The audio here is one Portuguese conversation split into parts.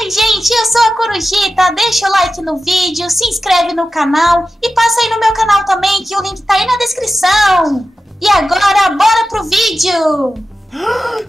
Oi, gente, eu sou a Corujita. Deixa o like no vídeo, se inscreve no canal e passa aí no meu canal também, que o link tá aí na descrição. E agora, bora pro vídeo!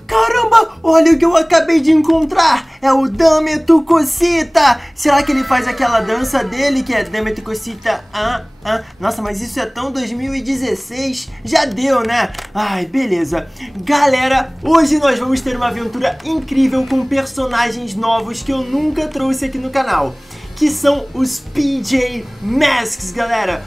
Caramba, olha o que eu acabei de encontrar! É o Dame Tucocita! Será que ele faz aquela dança dele que é Dame Tucocita? Ah, ah. Nossa, mas isso é tão 2016? Já deu, né? Ai, beleza. Galera, hoje nós vamos ter uma aventura incrível com personagens novos que eu nunca trouxe aqui no canal que são os PJ Masks, galera.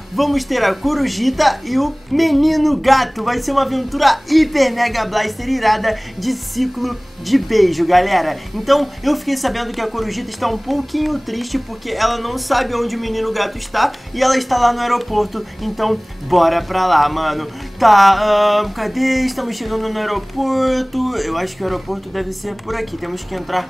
Vamos ter a Corujita e o Menino Gato. Vai ser uma aventura hiper mega blaster irada de ciclo de beijo, galera. Então, eu fiquei sabendo que a Corujita está um pouquinho triste porque ela não sabe onde o Menino Gato está e ela está lá no aeroporto. Então, bora pra lá, mano. Tá, cadê? Estamos chegando no aeroporto. Eu acho que o aeroporto deve ser por aqui. Temos que entrar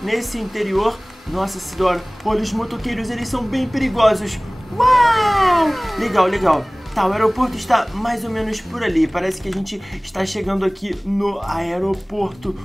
nesse interior nossa senhora, olha os motoqueiros, eles são bem perigosos. Uau! Legal, legal. Tá, o aeroporto está mais ou menos por ali. Parece que a gente está chegando aqui no aeroporto.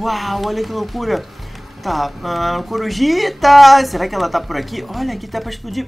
Uau, olha que loucura. Tá, uh, Corujita! Será que ela tá por aqui? Olha, aqui tá pra explodir.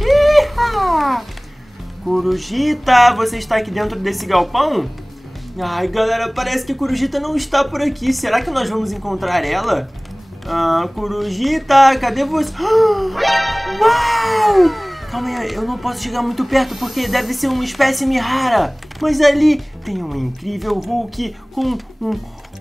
Iha! Corujita, você está aqui dentro desse galpão? Ai, galera, parece que a Corujita não está por aqui. Será que nós vamos encontrar ela? Ah, Corujita, cadê você? Uau! Calma aí, eu não posso chegar muito perto porque deve ser uma espécime rara. Mas ali tem um incrível Hulk com um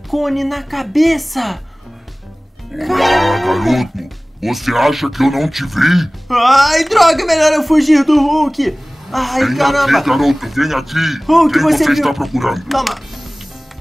cone na cabeça. Olá, garoto. Você acha que eu não te vi? Ai, droga, melhor eu fugir do Hulk. Ai, vem caramba. aqui, garoto, vem aqui. Hulk, Quem você você viu? está procurando? Toma.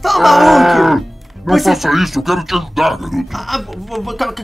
Toma, Ah, Hulk. Não Você- faça isso, eu quero te ajudar, garoto. Ah, cal-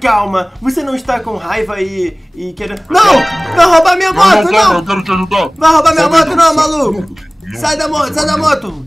calma, você não está com raiva e, e querendo... Não! Não. Vai roubar minha Não, moto, não, não! eu quero te ajudar. Roubar minha moto não, maluco! Não, Sai da moto, sai da moto!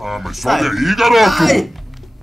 Ah, mas sobe aí, garoto. Ai!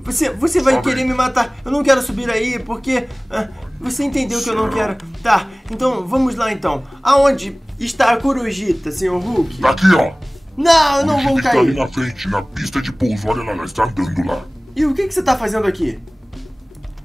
Você, você vai Sobe querer me matar. Eu não quero subir aí porque... ah, você entendeu que eu não quero. Tá, então vamos lá então. Aonde está a corujita, senhor Hulk? Tá aqui, ó. Não, eu não vou tá ali cair. na frente, na pista de pouso. Olha lá, ela está andando lá. E o que, que você tá fazendo aqui?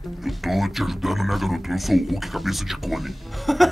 Eu tô te ajudando, né, garoto? Eu sou o Hulk, cabeça de cone.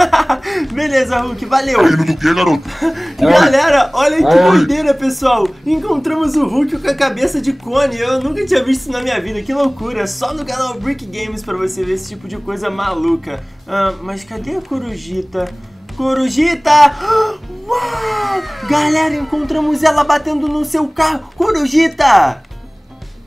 Beleza, Hulk, valeu. Tá do quê, garoto? Corre. Galera, olha que doideira, pessoal! Encontramos o Hulk com a cabeça de cone. Eu nunca tinha visto isso na minha vida, que loucura! Só no canal Brick Games pra você ver esse tipo de coisa maluca. Ah, mas cadê a Corujita? Corujita! Uau! Galera, encontramos ela batendo no seu carro. Corujita!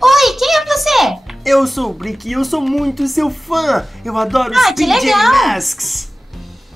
Oi, quem é você? Eu sou o Brick e eu sou muito seu fã. Eu adoro Ah, que PJ legal. Masks.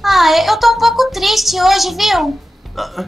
Ah, eu tô um pouco triste hoje, viu? Ah,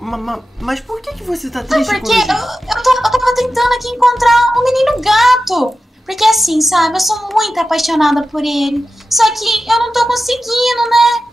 ma- ma- mas por que, que você tá Sabe triste, por quê? Eu, eu, tô, eu tava tentando aqui encontrar um menino gato. Porque assim, sabe, eu sou muito apaixonada por ele. Só que eu não tô conseguindo, né?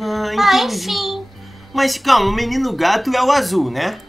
Ah, Ah, enfim. Mas calma, o menino gato é o azul, né?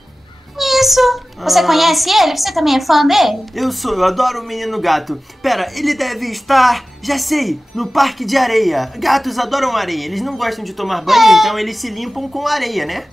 Isso. Você Ah. conhece ele? Você também é fã dele? Eu sou, eu adoro o menino gato. Pera, ele deve estar, já sei, no parque de areia. Gatos adoram areia, eles não gostam de tomar banho, É. então eles se limpam com areia, né?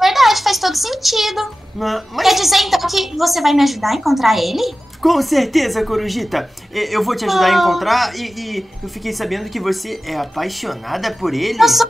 Verdade, faz todo sentido. Ah, Quer Mas dizer então que você vai me ajudar a encontrar ele? com certeza, Corujita, eu vou te ajudar a Ah. encontrar e, e eu fiquei sabendo que você é apaixonada por ele. Eu sou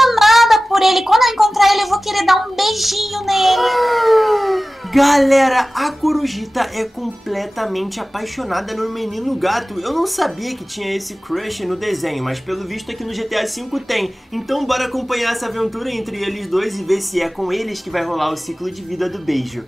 apaixonada por ele. Quando eu encontrar ele, eu vou querer dar um beijinho nele. Galera, a Corujita é completamente apaixonada no menino gato. Eu não sabia que tinha esse crush no desenho, mas pelo visto aqui no GTA V tem. Então bora acompanhar essa aventura entre eles dois e ver se é com eles que vai rolar o ciclo de vida do beijo.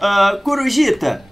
Ah, Corujita,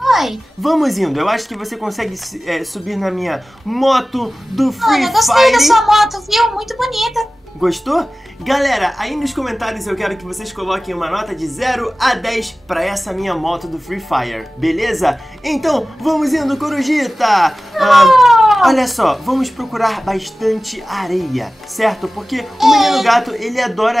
Oi. vamos indo. Eu acho que você consegue é, subir na minha moto do Free Olha, gostei da Fire. sua moto, viu? Muito bonita. Gostou? Galera, aí nos comentários eu quero que vocês coloquem uma nota de 0 a 10 pra essa minha moto do Free Fire, beleza? Então, vamos indo, Corujita! Ah, olha só, vamos procurar bastante areia, certo? Porque o menino gato, ele adora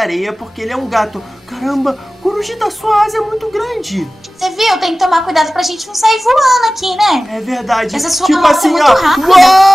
areia porque ele é um gato. Caramba, Corujita, sua asa é muito grande. Você viu? Tem que tomar cuidado pra gente não sair voando aqui, né? É verdade. Essa sua tipo é assim, muito ó. rápida. Uou!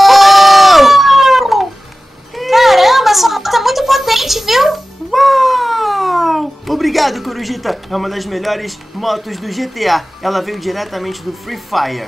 Obrigado, Corujita. É uma das melhores motos do GTA. Ela veio diretamente do Free Fire.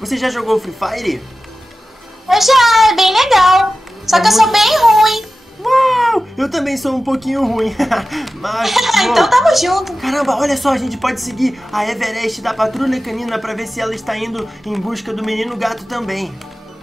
Você já jogou Free Fire? Eu já, é bem legal. Só É que eu sou bem ruim. Uau! Eu também sou um pouquinho ruim. Mas. então tamo junto. Caramba, olha só, a gente pode seguir a Everest da Patrulha Canina pra ver se ela está indo em busca do menino gato também.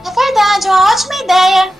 É verdade, uma ótima ideia.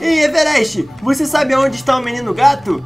Ei, Everest, você sabe aonde está o menino gato?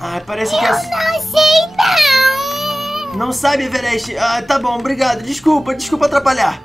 Ah, parece que é. Não sei não. Não sabe, Everest? Ah, tá bom, obrigado. Desculpa, desculpa atrapalhar.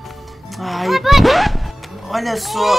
Ai, olha só.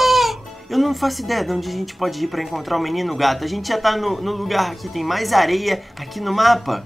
Eu não faço ideia de onde a gente pode ir pra encontrar o menino gato. A gente já tá no, no lugar que tem mais areia aqui no mapa.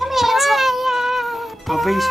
É. Talvez.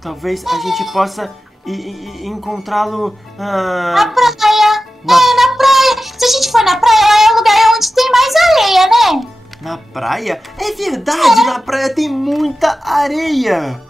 Talvez a gente possa encontrá-lo. Na ah, praia. Na- É, na praia. Se a gente for na praia, é o lugar onde tem mais areia, né? Na praia? É verdade, na praia tem muita areia.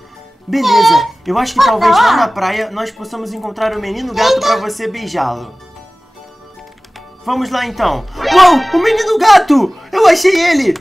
Beleza, eu acho que talvez lá. lá na praia nós possamos encontrar o menino gato pra você beijá-lo. Vamos lá então. Uou, o menino gato! Eu achei ele!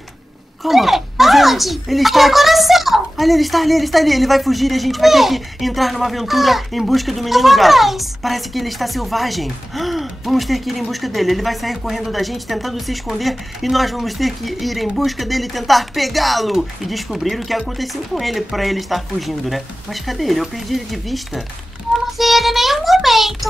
Calma, mas ele, É está coração. Ali, ele está ali, ele está ali. Ele vai fugir e a gente vai ter que entrar numa aventura em busca do menino gato. atrás. Parece que ele está selvagem. Ah, Vamos ter que ir em busca dele. Ele vai sair correndo da gente, tentando se esconder. E nós vamos ter que ir em busca dele e tentar pegá-lo. E descobrir o que aconteceu com ele para ele estar fugindo, né? Mas cadê ele? Eu perdi ele de vista. Eu não vi ele em nenhum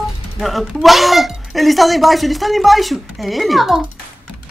momento. Não, Uau! Ele está lá embaixo, ele está lá embaixo. É ele? Como?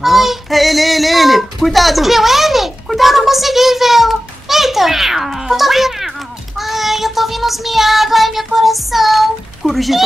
Ah, É ele, é ele, é ele. Cuidado! Viu ele? Cuidado. Eu não consegui vê-lo. Eita, eu tô vendo. Ai, eu tô ouvindo uns miados. Ai, meu coração. Corujita,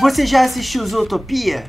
você já assistiu Zootopia?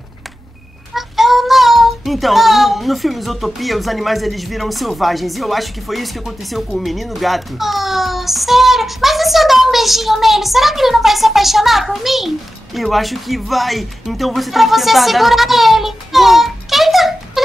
Eu não. Então, Não. no, no filme Zootopia, os animais eles viram selvagens. E eu acho que foi isso que aconteceu com o menino gato. Ah, sério? Mas e se eu dar um beijinho nele? Será que ele não vai se apaixonar por mim? Eu acho que vai. Então você Pra tem que você tentar segurar dar... ele. É.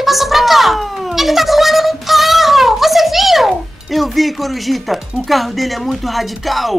Passou pra cá. Ele tá voando no carro. Você viu? Eu vi, Corujita. O carro dele é muito radical.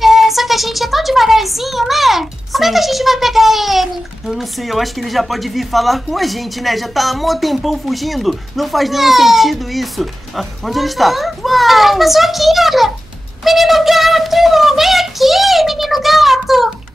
É, só que a gente é tão devagarzinho, né? Como é Sim. que a gente vai pegar ele? Eu não sei, eu acho que ele já pode vir falar com a gente, né? Já tá há mó tempão fugindo. Não faz nenhum É. sentido isso. Ah, onde ele está? Ah, ele passou aqui, olha. Menino gato, vem aqui, menino gato.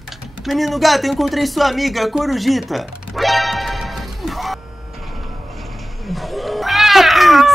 Menino gato, eu encontrei sua amiga, Corujita.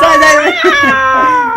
Sai daí,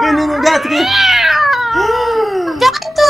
menino gato. que- Gato.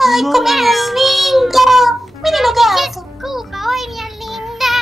Ai, como ele é lindo. Menino gato. Desculpa, oi minha linda.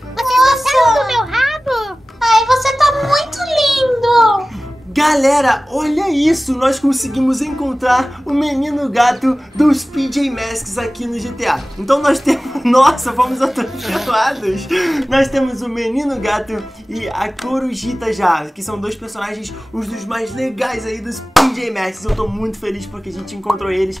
Você Nossa. gostaram do meu rabo? Ai, você tá muito lindo. Galera, olha isso! Nós conseguimos encontrar o menino gato dos PJ Masks aqui no GTA. Então nós temos. Nossa, fomos atropelados! Nós temos o menino gato e a Corujita já, que são dois personagens, os dos mais legais aí dos PJ Masks. Eu tô muito feliz porque a gente encontrou eles.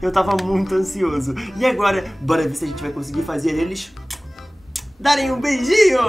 Eu tava muito ansioso. E agora, bora ver se a gente vai conseguir fazer eles darem um beijinho!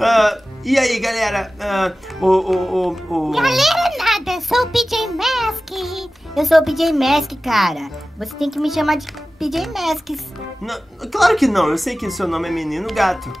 Ah, e aí, galera? Ah, o, o, o, o... Galera, nada, eu sou o PJ Mask. Eu sou o PJ Mask, cara. Você tem que me chamar de PJ Masks. Não, claro que não, eu sei que o seu nome é Menino Gato.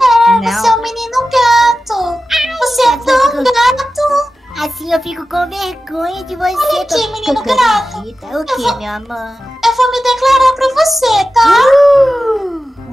É, você é um menino gato. Você é tão gato. Assim eu fico com vergonha de você. Olha aqui, tô- menino tô gato. O que, vou- meu amor? Eu vou me declarar pra você, tá?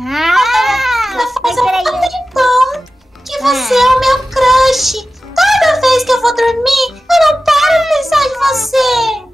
Ah! Já faz um tempão que você é o meu crush. Toda vez que eu vou dormir, eu não paro de pensar em você.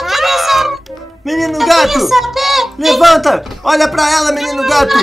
Eu queria saber. Menino Eu Gato! saber. Levanta! Olha pra ela, Menino Gato!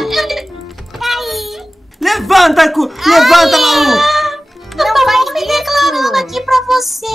Aí. Levanta, cu... Levanta, maluco! Eu Não tava me isso. declarando aqui pra você.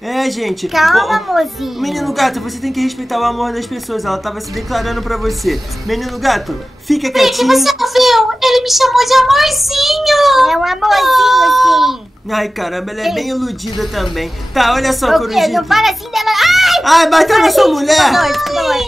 É, gente. Calma, mozinho. Menino Gato, você tem que respeitar o amor das pessoas. Ela tava se declarando pra você. Menino Gato, fica Rick, quietinho. você ouviu? Ele me chamou de amorzinho. É um amorzinho, assim. Ai, caramba, ela é bem iludida também. Tá, olha só? Corujita. Não fala assim dela. Ai! Ai, bateu na sua mulher! Ai,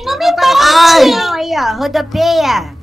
não me fala Ai. assim, não, aí, ó. Rodopeia.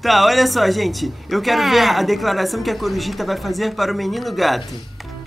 Tá, olha só, gente. Eu quero Ah. ver a declaração que a Corujita vai fazer para o Menino Gato.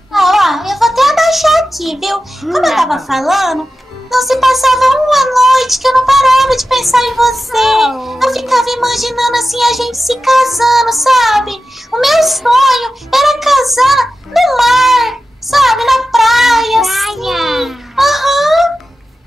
Ó, ó, eu vou até abaixar aqui, viu? Como eu tava falando, não se passava uma noite que eu não parava de pensar em você. Eu ficava imaginando assim a gente se casando, sabe? O meu sonho era casar no mar, sabe? Na praia, assim. Aham.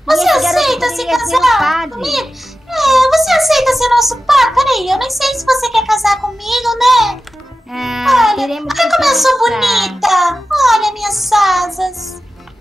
Você aceita se casar comigo? É, você aceita ser nosso pai? Peraí, eu nem sei se você quer casar comigo, né? Ah, Olha, olha como eu sou bonita. Olha,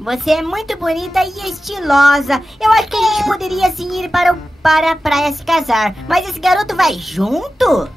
você é muito bonita e estilosa. Eu acho que a gente poderia sim ir para, o, para a praia se casar. Mas esse garoto vai junto?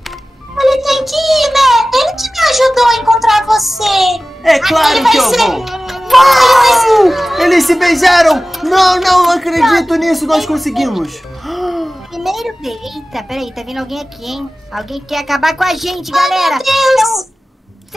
Ele tem que ir, né? Ele que me ajudou a encontrar você. É claro ele vai que eu ser- vou. Uau! Eles se beijaram! Não, não acredito nisso, nós conseguimos. Primeiro. Eita, peraí, tá vindo alguém aqui, hein? Alguém quer acabar com a gente, galera. Ai, meu Deus.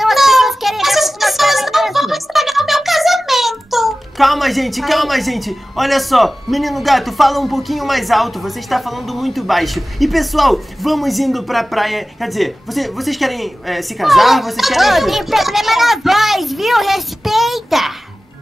São as pessoas que querem Essas pessoas não vão mesmo. estragar o meu casamento. Calma, gente, calma, gente. Olha só, menino gato, fala um pouquinho mais alto. Você está falando muito baixo. E pessoal, vamos indo pra praia. Quer dizer, você- vocês querem é, se casar? Vocês querem. tem problema na voz, viu? Respeita.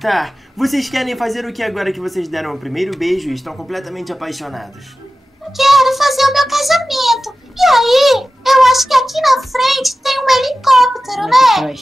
Tá. Vocês querem fazer o que agora que vocês deram o primeiro beijo e estão completamente apaixonados? Eu quero fazer o meu casamento. E aí, eu acho que aqui na frente tem um helicóptero, né?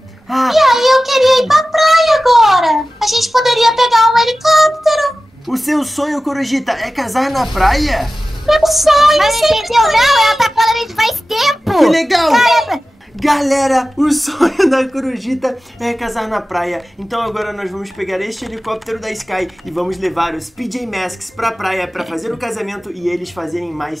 Ah, E aí eu queria ir pra praia agora. A gente poderia pegar um helicóptero. o seu sonho, Corujita, é casar na praia? Meu sonho Mas não entendeu, não? Ela tá falando isso faz tempo. Que legal! Caramba. Galera, o sonho da Corujita é casar na praia. Então agora nós vamos pegar este helicóptero da Sky e vamos levar os PJ Masks pra praia pra fazer o casamento e eles fazerem mais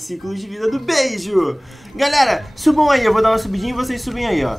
ciclos de vida do beijo. Galera, subam aí, eu vou dar uma subidinha e vocês subem aí, ó.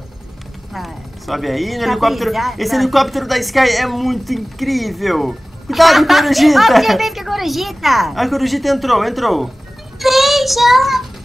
Sobe aí no Tá helicóptero. Esse helicóptero da Sky é muito incrível. Cuidado, Corujita! a Corujita. A Corujita entrou, entrou. Ei, já.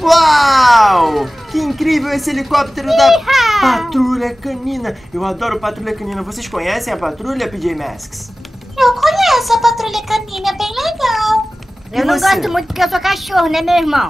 Uau! Que incrível esse helicóptero da! Patrulha Canina. Eu adoro Patrulha Canina. Vocês conhecem a Patrulha, PJ Masks? Eu conheço a patrulha canina, é bem legal. Eu E não você? gosto muito porque eu sou cachorro, né, meu irmão?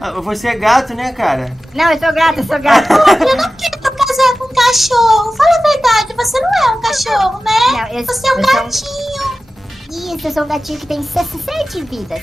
Ah, você é gato, né, cara? Não, eu sou gato, eu sou gato. Eu não quero casar com um cachorro. Fala a verdade, você não é um cachorro, né? Não, eu- você é um eu sou um- gatinho. Isso, eu sou um gatinho que tem 17 vidas.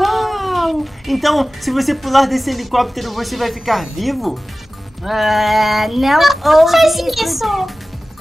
Uau! Então, se você pular desse helicóptero, você vai ficar vivo? Ah, não Não faz isso. isso.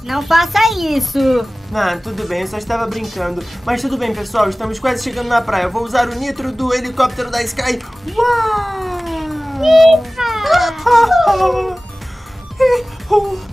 Não faça isso. Ah, tudo bem, eu só estava brincando. Mas tudo bem, pessoal, estamos quase chegando na praia. Eu vou usar o nitro do helicóptero da Sky. Uau!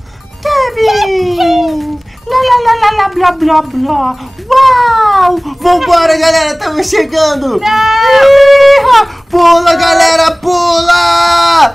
Kevin! Lá, lá, lá, lá, lá, blá, blá, blá. Uau! Vambora, galera, estamos chegando! Iha! Pula, galera, pula!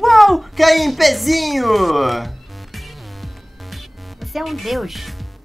Uau! Cai em pezinho! Você é um deus.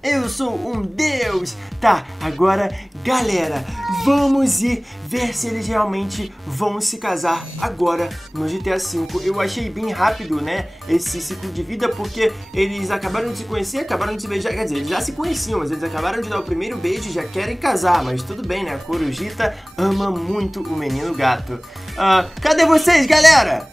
Eu sou um deus! Tá, agora, galera, vamos ir ver se eles realmente vão se casar agora no GTA V. Eu achei bem rápido, né, esse ciclo de vida, porque eles acabaram de se conhecer, acabaram de se beijar, quer dizer, eles já se conheciam, mas eles acabaram de dar o primeiro beijo e já querem casar, mas tudo bem, né, a Corujita ama muito o menino gato. Ah, cadê vocês, galera?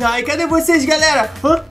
Ai, cadê vocês, galera? Hã?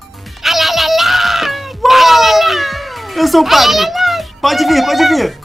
Uau! Eu sou o padre. Pode vir, pode vir.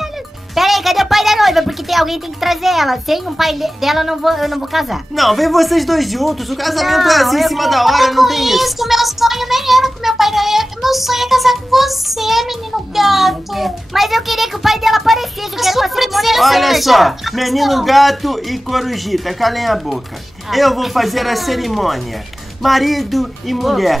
Pera aí, cadê o pai da noiva? Porque tem alguém que tem que trazer ela. Sem o pai de- dela, eu não vou, eu não vou casar. Não, vem vocês dois juntos. O casamento Não, é assim em cima vou- da hora, Para não com tem isso. isso. Meu sonho nem era com meu pai. era- Meu sonho é casar com você, menino gato. Mas eu queria que o pai dela aparecesse. Eu quero sou uma cerimônia princesa. Olha só, menino gato e corujita, calem a boca. Ah. Eu vou fazer a cerimônia. Marido e mulher.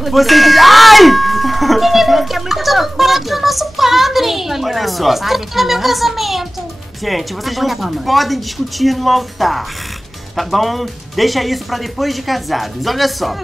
Ai! Você é muito Eu tô no profundo. no nosso padre. Olha só. Isso aqui é meu casamento. Gente, vocês Tá não tá podem discutir no altar. Tá bom? Deixa isso pra depois de casados. Olha só.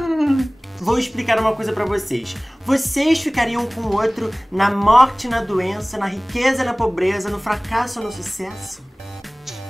Vou explicar uma coisa pra vocês. Vocês ficariam com o outro na morte, na doença, na riqueza, na pobreza, no fracasso ou no sucesso?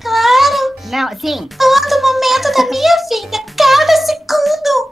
Claro, Não, sim. todo momento da minha vida, cada segundo.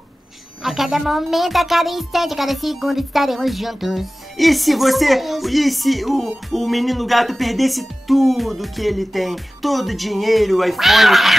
A cada momento, a cada instante, a cada segundo estaremos juntos. E se você. E se o, o menino gato perdesse tudo que ele tem? Todo o dinheiro, o iPhone.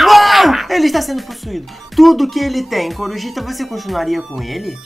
Uau! Ele está sendo possuído. Tudo que ele tem. Corujita, você continuaria com ele?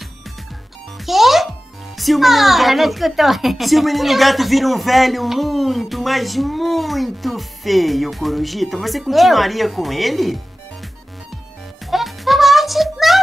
Quê? Se o menino Ah, gato. escutou. Se o menino gato vira um velho muito, mas muito feio, Corujita, você continuaria com ele? Eu acho. Não,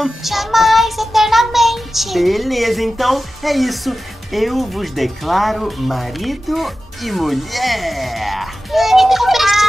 então Jamais, eternamente. Beleza, então é isso. Eu vos declaro marido e mulher.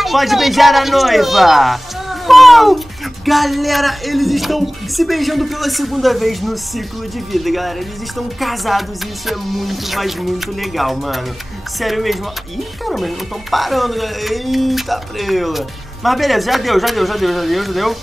Pode beijar a noiva. Uau! Galera, eles estão se beijando pela segunda vez no ciclo de vida, galera. Eles estão casados e isso é muito, mas muito legal, mano. Sério mesmo. Ih, caramba, eles não estão parando, galera. Eita, prela. Mas beleza, já deu, já deu, já deu, já deu, já deu.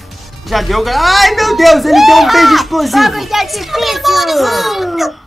Já deu, galera. Ai, meu Deus, ele deu um beijo explosivo. Fogos de artifício!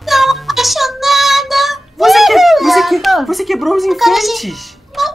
Tão apaixonada. Você, que, você, que, você quebrou os enfeites. Não, é,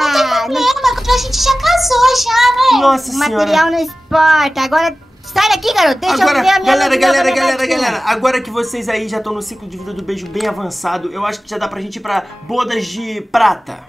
não tem Ah, problema, agora a gente já casou já, né? Nossa O senhora. material não exporta. Agora, sai daqui, garoto. Deixa Agora, eu ver a minha galera, galera, galera, galera, agora que vocês aí já estão no ciclo de vida do beijo bem avançado, eu acho que já dá pra gente ir pra bodas de prata.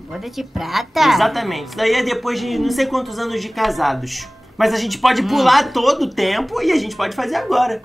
Boda de prata? Exatamente. Isso daí é depois de não sei quantos anos de casados. Mas a gente Hum. pode pular todo o tempo e a gente pode fazer agora.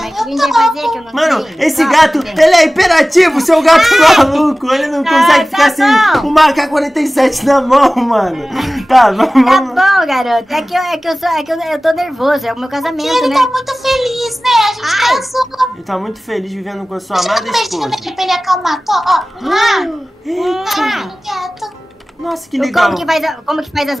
Mas o que a gente vai fazer que eu não Mano, sei? esse Ah, gato, ele é hiperativo, seu gato maluco. Ele não Ah, consegue tá ficar sem bom. o AK-47 na mão, mano. Tá, vamos. Tá vamos. bom, garoto. É que, eu, é que, eu, sou, é que eu, eu tô nervoso. É o meu E casamento, ele né? tá muito feliz, né? A gente Ai. casou. Ele tá muito feliz vivendo com a sua Deixa eu amada esposa. nele pra ele acalmar. Tô, ó. Ah, Eita, ah, gato. Nossa, que legal. Como que, faz a- como que faz as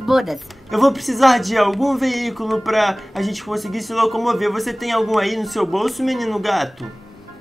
bodas? Eu vou precisar de algum veículo pra a gente conseguir se locomover. Você tem algum aí no seu bolso, menino gato?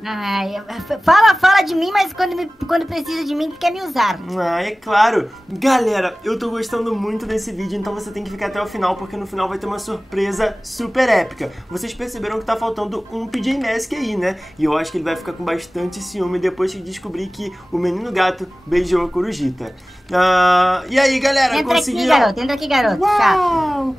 Ai, fala, fala de mim, mas quando, me, quando precisa de mim, quer me usar. Ah, é claro. Galera, eu tô gostando muito desse vídeo, então você tem que ficar até o final, porque no final vai ter uma surpresa super épica. Vocês perceberam que tá faltando um PJ Mask aí, né? E eu acho que ele vai ficar com bastante ciúme depois que descobrir que o menino gato beijou a corujita. Ah, e aí, galera, Entra aqui, conseguiram? garoto. Entra aqui, garoto. Chato. Uau!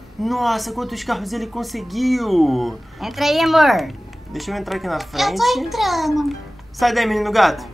Nossa, quantos carros ele conseguiu! Entra aí, amor. Deixa eu entrar aqui na Eu frente. tô entrando. Sai daí, menino gato.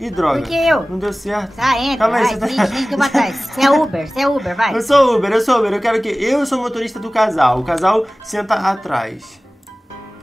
Ih, droga. Por que eu? Não deu certo. Tá, entra. Calma aí, vai, você tá- que eu atrás. Você é Uber, você é Uber, vai. Eu sou Uber, eu sou Uber. Eu quero que. Eu sou motorista do casal. O casal senta atrás.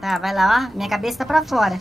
Tá, vai lá, ó. Minha cabeça tá pra fora.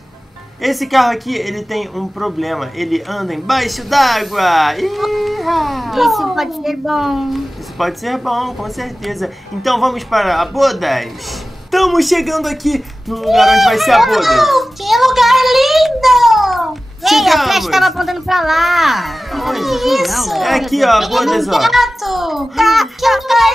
Esse carro aqui, ele tem um problema. Ele anda embaixo d'água. Isso pode ser bom. Isso pode ser bom, com certeza. Então vamos para a Bodas. Estamos chegando aqui no lugar onde vai ser a Bodas. Oh, que lugar lindo! Ei, a Chegamos. flecha tava apontando pra lá. Que isso? não, É aqui, ó, Bodas, ó. Gato! Que lugar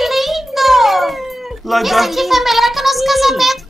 lindo! Lá Isso dentro. aqui foi melhor que o nosso casamento.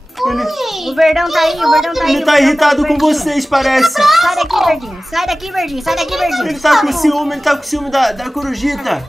O verdão tá aí, o verdão tá aí. Ele tá verdão irritado com vocês, parece. Sai daqui, verdinho. Sai daqui, verdinho. Sai daqui, verdinho. Ele tá com ciúme, ele tá com ciúme da, da corujita.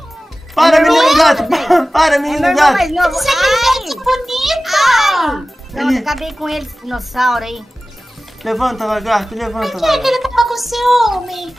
Para, É gato. Para, É menino irmão gato. mais novo. Isso aqui é que bonita! Pronto, Ele- acabei com ele, esse dinossauro aí. Levanta, lagarto, levanta, Por que, que ele tava com ciúme?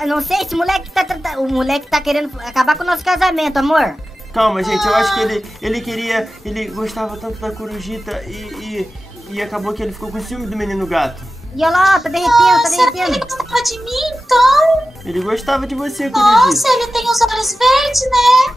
Eu não sei, esse moleque tá, tá- tá- O moleque tá querendo acabar com o nosso casamento, amor. Calma, gente, eu acho que ele, ele queria. Ele gostava tanto da corujita e, e, e acabou que ele ficou com ciúme do menino gato. E olha lá, tá derretendo, tá Ah, será que ele derretendo. gostava de mim, então? Ele gostava de você, Nossa, corujita. ele tem os olhos verdes, né?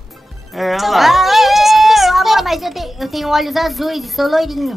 É, olha lá. Ah, amor, mas eu, te- eu tenho olhos azuis e sou loirinho.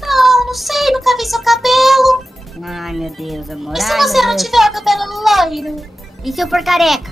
Não, não sei, nunca vi seu cabelo. Ai, meu Deus, amor. E se Ai, você não Deus. tiver o cabelo loiro? E se eu for careca?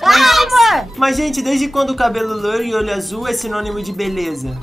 Ai, amor! Mas, gente, desde quando o cabelo loiro e olho azul é sinônimo de beleza?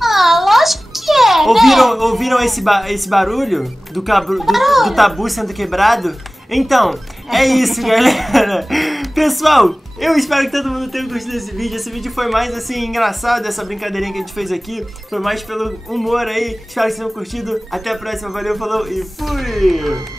Ah, lógico que é, né? Ouviram, ouviram esse, ba- esse barulho do, cabru, do, do tabu sendo quebrado? Então, é isso, galera. Pessoal, eu espero que todo mundo tenha gostado desse vídeo. Esse vídeo foi mais, assim, engraçado, essa brincadeirinha que a gente fez aqui. Foi mais pelo humor aí. Espero que vocês tenham curtido. Até a próxima, valeu, falou e fui!